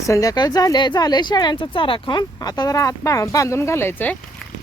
संध्याकाळ झाले झाले शेळ्यांचा चारा खाऊन. आता जरा आत बा बांधून घालायचंय.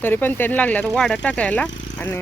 तरी पण त्यांनी लागल्या तर वाडं टाकायला. आणि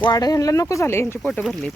वाडं ह्यांना नको झाले ह्यांची पोटं भरली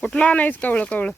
कुठलं आणायचं कवळं कवळं?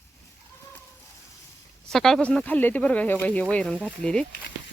सकाळपासून खाल्ली ती बरं का हे बघा, हे वैरण घातलेली.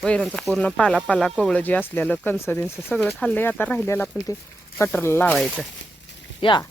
वैरणचं पूर्ण पाला पाला कवळं जे असलेलं कणसं दिनसं सगळं खाल्लंय. आता राहिलेलं आपण ते कटरला लावायचं. या.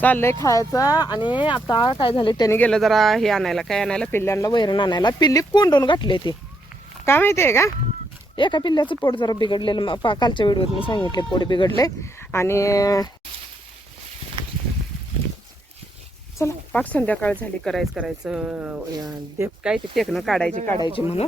चाललंय खायचं आणि आता काय झालं त्याने गेलं जरा हे आणायला काय आणायला पिल्ल्यांना वैरण आणायला. पिल्ली कोंडून घातले ते. काय माहितीये का? एका पिल्ल्याचं पोट जरा बिघडलेलं पा- कालच्या व्हिडिओत मी सांगितले पोट बिघडले आणि चला पाक संध्याकाळ झाली करायचं करायचं अं, काय ते टेकणं काढायची काढायची म्हणून.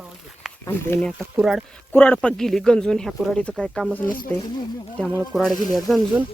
आणि त्याने आता कुराड कुराड पाक गेली गंजून. ह्या कुराडीचं काही कामच नसते त्यामुळे कुराड गेली आहे गंजून.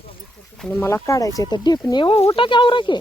आणि मला काढायचे तर डिपणी ओ उठा की आवरा की.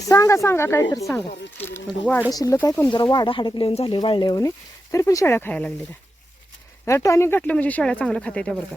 सांगा सांगा काहीतरी सांगा. म्हणजे वाडं शिल्लक काय पण जरा वाडं हडकले झाले वाळले म्हणे तरी पण शेळ्या खायला लागले त्या. टॉनिक घातलं म्हणजे शेळ्या चांगल्या खाते त्या बरं का.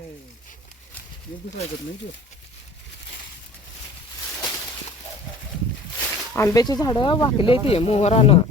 आंब्याची झाडं वाकले ते मोहरानं.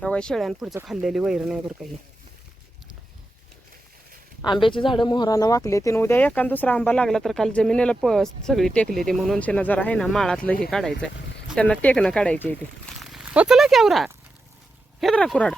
तेव्हा शेळ्यांपुढचं खाल्लेली वैर नाही बरं काही आंब्याची झाडं मोहरानं वाकले ते उद्या एखादा दुसरा आंबा लागला तर काल जमिनीला प सगळी टेकली ते म्हणून शेणा जरा आहे ना माळातलं हे काढायचं आहे त्यांना टेकणं काढायचे ते. हो चला की आवरा. हे जरा कुराड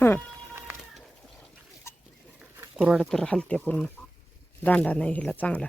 हां. कुराड तर हलत्या पूर्ण. दांडा नाही हिला चांगला.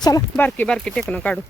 चला बारकी बारकी टेकणं काढू.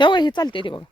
हे चालते ते बघा.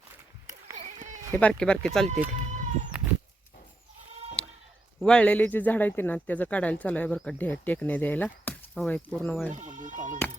हे बारकी बारकी चालते ते. वाळलेले जे झाड आहे ते ना त्याचं काढायला चालू आहे बरं का ढे टेकणे द्यायला. हवं पूर्ण वाळ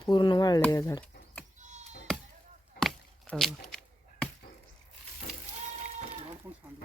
पूर्ण वाळलं या झाड.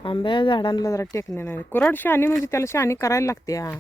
आंब्या झाडांना जरा टेकणे नाही. कुराड शहाणी म्हणजे त्याला शहाणी करायला लागते हा.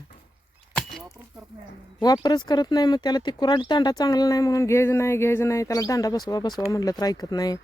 वापरच करत नाही मग त्याला ते कुराड दांडा चांगला नाही म्हणून घ्यायचं नाही घ्यायचं नाही त्याला दांडा बसवा बसवा म्हटलं तर ऐकत नाही.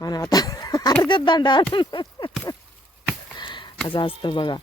आणि आता अर्ध्यात दांडा असं असतं बघा.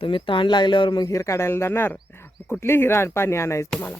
तुम्ही ताण लागल्यावर मग हिर काढायला जाणार. कुठली हिर आण- पाणी आणायचं तुम्हाला?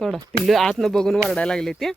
थोडा. पिल्लू आतनं बघून वरडायला लागले ते.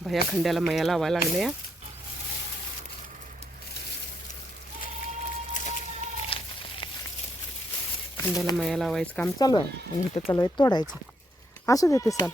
भया खंड्याला मया लावायला लागल्या खंड्याला मया लावायचं काम चालू आहे. आणि इथं चालू आहे तोडायचं. असू दे ते चाल.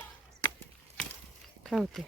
काय होते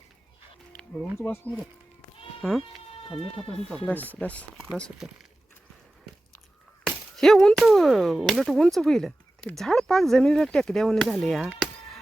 हां? बस बस बस होते हे उंच उलट उंच होईल. ते झाड पाक जमिनीला टेकड्यावणे झाले या.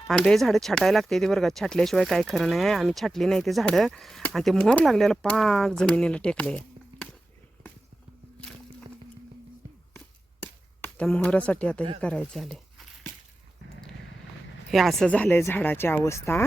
आंबे झाडं छाटायला लागते ते बरं का. छाटल्याशिवाय काय खरं नाही. आम्ही छाटली नाही ते झाडं. आणि ते मोहर लागलेलं पाक जमिनीला टेकले. त्या मोहरासाठी आता हे करायचं आले हे असं झालंय झाडाची अवस्था.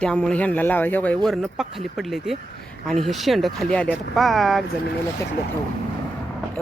त्यामुळे ह्यांना लावा हे बाई वरनं पाक खाली पडले ते. आणि हे शेंड खाली आले आता पाक जमिनीला टेकल्यात हो.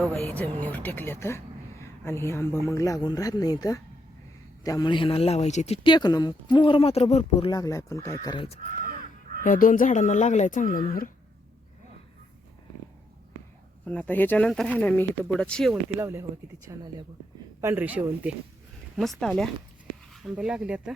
हो. बाई जमिनीवर टेकल्यात आणि हे आंबा मग लागून राहत नाही तर त्यामुळे ह्यांना लावायचे ती टेकणं. मोहर मात्र भरपूर लागलाय पण काय करायचं? या दोन झाडांना लागलाय चांगला मोहर. पण आता ह्याच्यानंतर आहे ना मी इथं बुडात शेवंती लावल्या हवं किती छान आल्या बघ. पांढरी शेवंती. मस्त आल्या. आंबे लागले आता.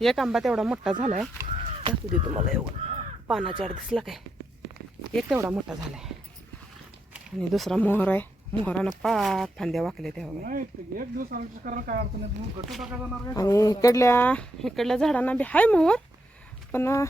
एक आंबा तेवढा मोठा झालाय. दाखवू दे तुम्हाला एवढा. पानाच्या आड दिसला काय? एक तेवढा मोठा झालाय. आणि दुसरा मोहर आहे. मोहरानं पाक फांद्या वाकल्या तेव्हा आणि इकडल्या इकडल्या झाडांना बी हाय मोहर. पण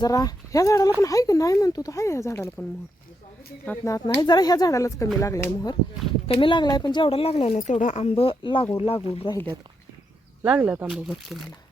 जरा ह्या झाडाला पण हाय की नाही म्हणतो तो हाय ह्या झाडाला पण मोहर. आत आत नाही जरा ह्या झाडालाच कमी लागलाय मोहर. कमी लागलाय पण जेवढा लागलाय ना तेवढा आंब लागू लागू राहिल्यात. लागल्यात आंब भरपूर मला.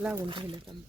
लागून राहिलं आंब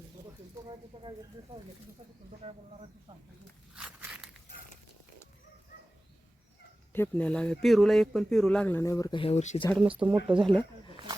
ठेपण्या लागल्या पेरूला एक पण पेरू लागला नाही बरं का. ह्या वर्षी झाड नसतं मोठं झालं.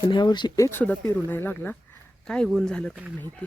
पण ह्या वर्षी एक सुद्धा पेरू नाही लागला. काय गुण झालं काय माहिती.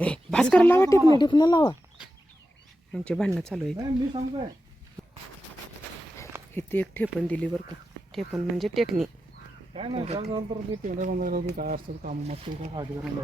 ए भास्कर लावा टिपणं टिपणं लावा. यांचे भांडणं चालू आहे इथे एक ठेपण दिली बरं का. ठेपण म्हणजे टेकणी काय नाही काय झालं तर ते पेंढ्या बंद होते काय असतं काम मस्त काय करून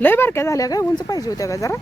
लय बारक्या झाल्या काय उंच पाहिजे होत्या का जरा?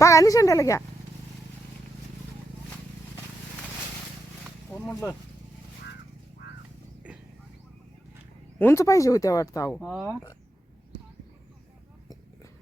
पागाने शेंड्याला घ्या. कोण म्हटलं? उंच पाहिजे होत्या वाटतं अहो. हा?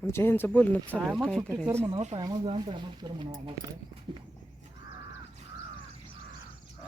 आमच्या ह्यांचं बोलणं चालू आहे, टायमात काय सुट्टी कर करायचं? म्हणा टायमात जा टायमात कर म्हणा आम्हाला काय.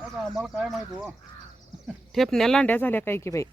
आता आम्हाला काय माहिती हो? ठेपण्या लांड्या झाल्या काय की बाई.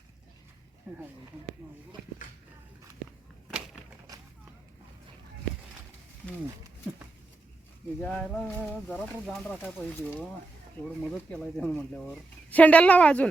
जरा तर जाण राखायला पाहिजे हो. एवढं मदत केलाय त्यानं म्हटल्यावर. शेंड्याला लावा अजून.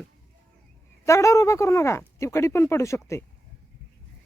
दगडावर उभा करू नका. ती कडी पण पडू शकते.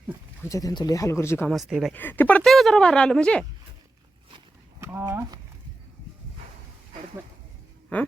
आमच्या त्यांचं लय हलगर्जी काम असते बाई. ती पडते हो जरा बाहेर आलं म्हणजे. हा. पडत नाही हा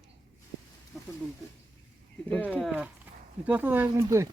असं डुलते तिथे जायचं म्हणतोय?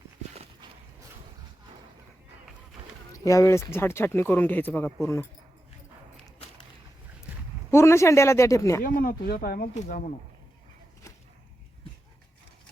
यावेळेस झाड छाटणी करून घ्यायचं बघा पूर्ण. पूर्ण शेंड्याला द्या ठेपण्या. ये म्हणा तुझ्या टायमाला तू जा म्हणा.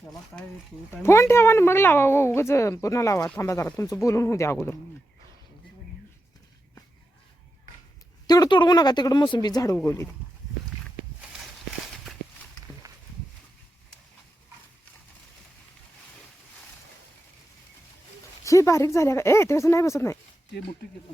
त्याला काय तुझं टाइम फोन ठेवा आणि मग लावा हो उगाच पुन्हा लावा. थांबा जरा तुमचं बोलून होऊ द्या अगोदर. तिकडं तोडवू नका तिकडं मोसंबी झाड उगवली. बारीक झाल्या का? ए त्याचं नाही बसत नाही. ते मोठी घेत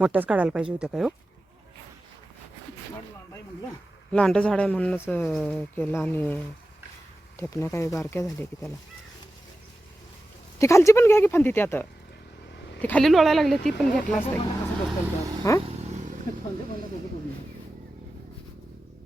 मोठ्याच काढायला पाहिजे होत्या काय हो? म्हटलं लांड झाड आहे म्हणूनच अं, केलं आणि ठेपण्या काही बारक्या झाल्या की त्याला. ती खालची पण घ्या की फांदी त्यात ती खाली लोळायला लागली ती पण घेतला असता कसं बसताल त्यात हा?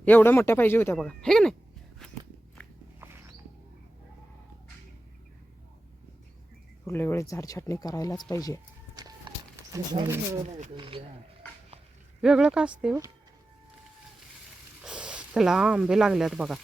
एवढ्या मोठ्या पाहिजे होत्या बघा. हे का नाही? पुढल्या वेळेस झाड छाटणी करायलाच पाहिजे. वेगळं का असते हो? त्याला आंबे लागल्यात बघा.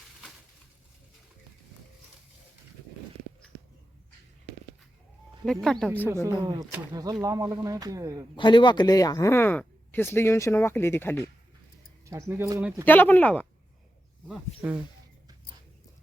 खाली वाकले या हा. ठिसलं येऊन शिन वाकली ती खाली. छाटणी केलं का नाही ते त्याला पण लावा.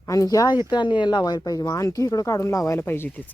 आणि ह्या इथं आणि लावायला पाहिजे. मग आणखी इकडं काढून लावायला पाहिजे तीच.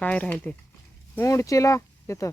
काय राहील ते मोडचीला तिथं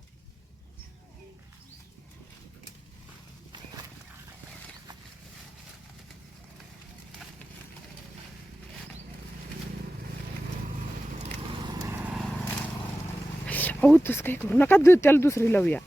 अहो तसं काय करू नका. त्याला दुसरी लावूया.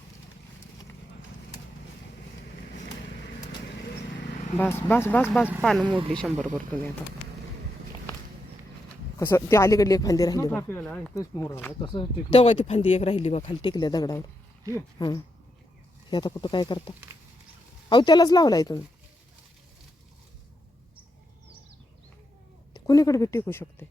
बस बस बस बस. पानं मोडली शंभर भर तुम्ही आता. कसं ती अलीकडली एक फांदी राहिली तेव्हा ती फांदी एक राहिली बा खाली टेकल्या दगडावर. हां. हे आता कुठं काय करता? अहो त्यालाच लावलाय तुम्ही कुणीकडे बी टिकू शकते?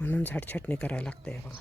म्हणून झाड छाटणी करायला लागतंय बघा.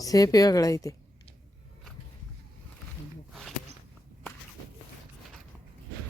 सेफ वेगळा आहे ते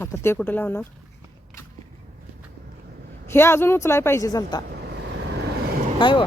आता ते कुठे लावणार? हे अजून उचलाय पाहिजे झालता. काय हो?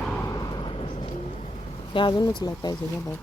हे अजून उचलाय पाहिजे झालं.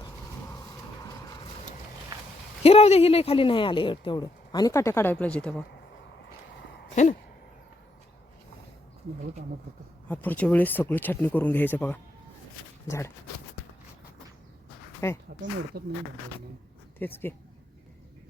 हे राहू दे ही लई खाली नाही आले तेवढं. आणि काट्या काढायला पाहिजे तेव्हा. हे ना? हा पुढच्या वेळेस सगळं छाटणी करून घ्यायचं बघा. झाड. काय. तेच की.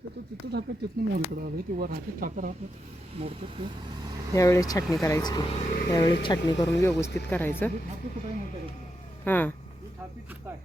ते तर तिथं टाकत तिथनं मोहरकडं आलं ते वर राहते टाकर राहतात मोडतात ते. यावेळेस छाटणी करायची की. यावेळेस छाटणी करून व्यवस्थित करायचं. हे थापी कुठं आहे माहिती आहे का तुला? हां. ही थापी तिथं आहे?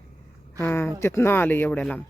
हां तिथनं आलं एवढ्या लांब.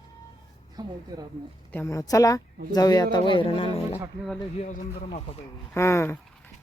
त्यामुळे ते राहत नाही. त्यामुळं चला म्हणजे जाऊया ही आता जरा वैरण पाठीमागे आणायला. छाटणी झाली ही अजून जरा माफत आहे. हां.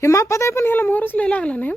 हे मापात आहे पण ह्याला मोहरच लय लागला नाही हो.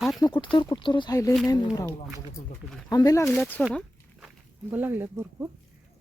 आतनं कुठतर कुठतरच आहे लय नाही मोहर आहो. आंबे लागल्यात सोडा. आंबे लागल्यात भरपूर.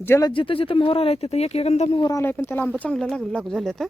जलद जिथं जिथं मोहर आलाय तिथं एक एकंदा मोहर आलाय पण त्याला आंबा चांगला लागू लागू झाले तर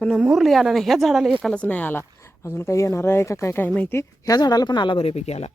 पण मोहर लय आला नाही ह्या झाडाला एकालाच नाही आला. अजून काही येणार आहे का काय काय माहिती? ह्या झाडाला पण आला बऱ्यापैकी आला.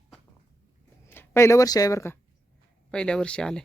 पहिलं वर्ष आहे बरं का. पहिल्या वर्षी आले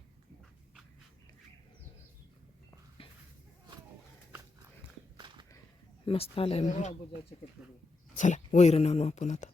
मस्त आलाय चिकटलेली. चला वैरण आणू आपण आता.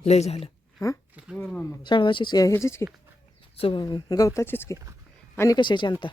लय झालं हां? शाळवाचीच की ह्याचीच की? गवताचीच की? आणि कशाची आणता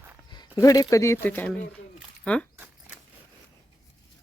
घड एक कधी येते काय माहिती? हां?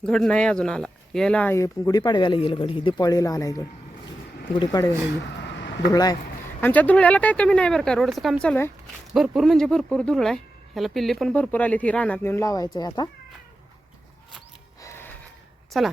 घड नाही अजून आला. यायला आहे गुढीपाडव्याला येईल गड ही दीपावळीला आहे गड गुढीपाडव्याला येईल. धुळा आहे आमच्या धुळ्याला काय कमी नाही बरं का? रोडचं काम चालू आहे. भरपूर म्हणजे भरपूर धुळा आहे ह्याला पिल्ली पण भरपूर आली ती रानात नेऊन लावायचं आहे आता. चला.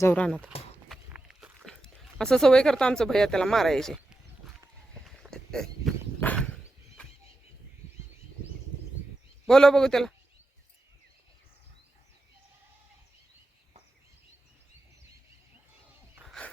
जाऊ रानात. असं सवय करता आमचं भैया त्याला मारायची. बोलो बघू त्याला.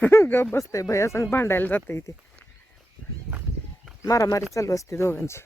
गप बसतंय भैया संग भांडायला जाते इथे. मारामारी चालू असते दोघांची.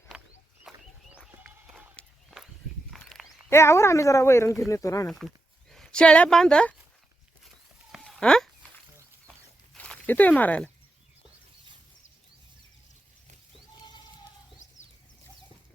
ए आवर आम्ही जरा वैरण घेऊन येतो राहणार शेळ्या बांध. हा? येतोय मारायला.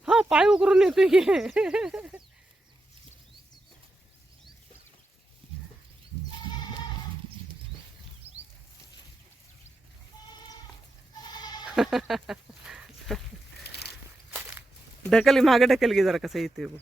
हा पाय उकरून येतोय की. ढकली मागे ढकल की जरा कसं येतोय बघ.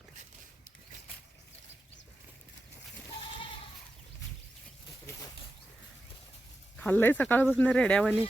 खाल्लंय सकाळपासून रेड्यावानी.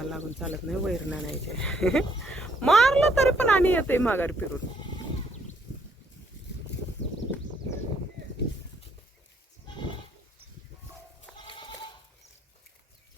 त्याला लागून चालत नाही वैर आणायचे मारलं तरी पण आणि येते माघार फिरून.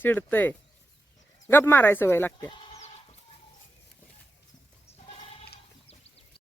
चिडतय. गप मारायचं वय लागते